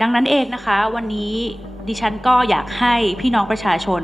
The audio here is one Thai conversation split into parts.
ดังนั้นเองนะคะ วันนี้ดิฉันก็อยากให้พี่น้องประชาชน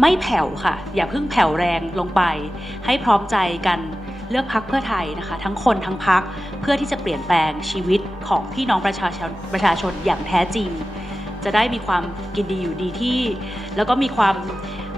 ไม่แผ่วค่ะ อย่าเพิ่งแผ่วแรงลงไป ให้พร้อมใจกันเลือกพักเพื่อไทยนะคะ ทั้งคนทั้งพักเพื่อที่จะเปลี่ยนแปลงชีวิตของพี่น้องประชาชนประชาชนอย่างแท้จริง จะได้มีความกินดีอยู่ดีที่ แล้วก็มีความ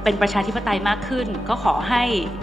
เป็นประชาธิปไตยมากขึ้น ก็ขอให้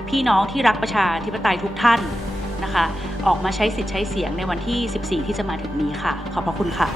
พี่น้องที่รักประชาธิปไตยทุกท่าน นะคะ ออกมาใช้สิทธิ์ใช้เสียงในวันที่ 14 ที่จะมาถึงนี้ค่ะ ขอบพระคุณค่ะ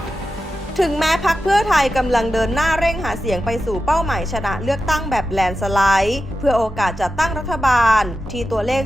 ถึงแม้พักเพื่อไทยกำลังเดินหน้าเร่งหาเสียงไปสู่เป้าหมายชนะเลือกตั้งแบบแลนสไลด์ เพื่อโอกาสจัดตั้งรัฐบาล ที่ตัวเลข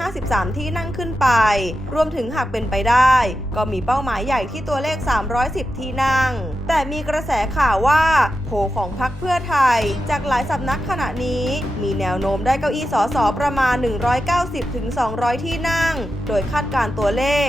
253 ที่นั่งขึ้นไป รวมถึงหากเป็นไปได้ ก็มีเป้าหมายใหญ่ที่ตัวเลข 310 ที่นั่ง แต่มีกระแสข่าวว่าโผของพักเพื่อไทย จากหลายสำนักขณะนี้ มีแนวโน้มได้เก้าอี้สสประมาณ 190-200 ที่นั่ง โดยคาดการ์ตัวเลข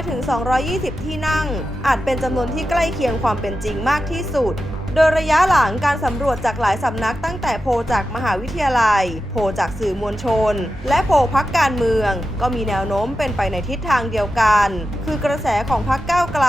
200-220 ที่นั่ง อาจเป็นจำนวนที่ใกล้เคียงความเป็นจริงมากที่สุด โดยระยะหลังการสำรวจจากหลายสำนักตั้งแต่โพจากมหาวิทยาลัย โพจากสื่อมวลชน และโพพักการเมือง ก็มีแนวโน้มเป็นไปในทิศทางเดียวกัน คือกระแสของพักก้าวไกล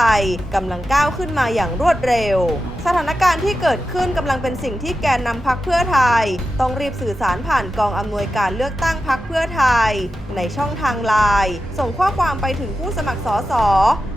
กำลังก้าวขึ้นมาอย่างรวดเร็วสถานการณ์ที่เกิดขึ้นกำลังเป็นสิ่งที่แกนนำพักเพื่อไทย ต้องรีบสื่อสารผ่านกองอำนวยการเลือกตั้งพักเพื่อไทย ในช่องทางไลน์ส่งข้อความไปถึงผู้สมัครสอสอ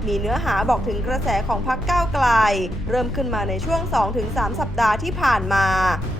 มีเนื้อหาบอกถึงกระแสของพักก้าวไกล เริ่มขึ้นมาในช่วง 2-3 สัปดาห์ที่ผ่านมา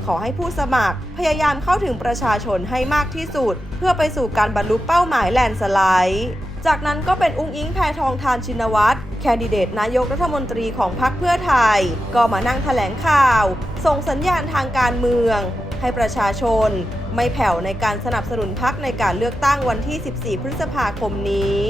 ขอให้ผู้สมัคร พยายามเข้าถึงประชาชนให้มากที่สุด เพื่อไปสู่การบรรลุเป้าหมายแลนสไลด์จากนั้นก็เป็นอุ้งอิงแพทองทานชินวัตรแคนดิเดตนายกรัฐมนตรีของพรรคเพื่อไทย ก็มานั่งแถลงข่าว ส่งสัญญาณทางการเมือง ให้ประชาชน ไม่แผ่วในการสนับสนุนพรรคในการเลือกตั้งวันที่ 14 พฤษภาคมนี้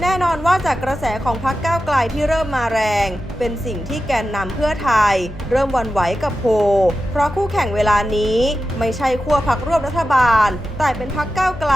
แน่นอนว่าจากกระแสของพรรคก้าวไกลที่เริ่มมาแรง เป็นสิ่งที่แกนนำเพื่อไทย เริ่มวันไหวกับโพ เพราะคู่แข่งเวลานี้ไม่ใช่ขั้วพรรคร่วมรัฐบาล แต่เป็นพรรคก้าวไกล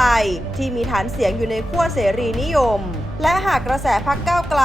ที่มีฐานเสียงอยู่ในขั้วเสรีนิยม และหากกระแสพรรคก้าวไกล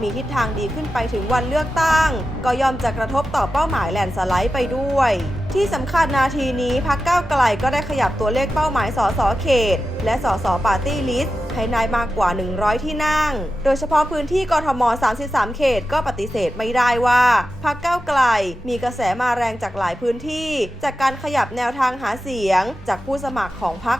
มีทิศทางดีขึ้นไปถึงวันเลือกตั้ง ก็ย่อมจะกระทบต่อเป้าหมายแลนสไลด์ไปด้วย ที่สำคัญนาทีนี้พรรคก้าวไกลก็ได้ขยับตัวเลขเป้าหมายสสเขต และสสปาร์ตี้ลิสต์ ให้นายมากกว่า 100 ที่นั่ง โดยเฉพาะพื้นที่กทม 33 เขตก็ปฏิเสธไม่ได้ว่าพรรคก้าวไกล มีกระแสมาแรงจากหลายพื้นที่ จากการขยับแนวทางหาเสียง จากผู้สมัครของพรรค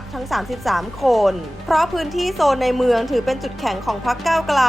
ทั้ง 33 คน เพราะพื้นที่โซนในเมืองถือเป็นจุดแข็งของพรรคก้าวไกล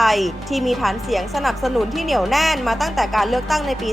ที่มีฐานเสียงสนับสนุนที่เหนียวแน่นมาตั้งแต่การเลือกตั้งในปี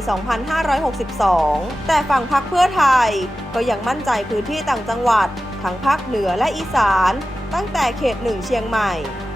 2562 แต่ฝั่งพรรคเพื่อไทย ก็ยังมั่นใจพื้นที่ต่างจังหวัดทั้งภาคเหนือและอีสาน ตั้งแต่เขต 1 เชียงใหม่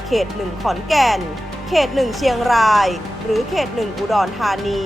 เขต 1 ขอนแก่น เขต 1 เชียงราย หรือเขต 1 อุดรธานี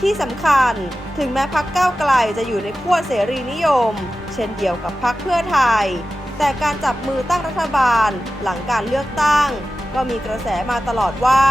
ที่สำคัญถึงแม้พักก้าวไกลจะอยู่ในขั้วเสรีนิยม เช่นเดียวกับพักเพื่อไทย แต่การจับมือตั้งรัฐบาลหลังการเลือกตั้ง ก็มีกระแสมาตลอดว่า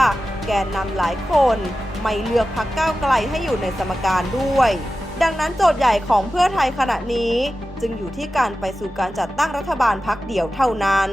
แกนนำหลายคนไม่เลือกพักก้าวไกลให้อยู่ในสมการด้วย ดังนั้นโจทย์ใหญ่ของเพื่อไทยขณะนี้ จึงอยู่ที่การไปสู่การจัดตั้งรัฐบาลพักเดี่ยวเท่านั้น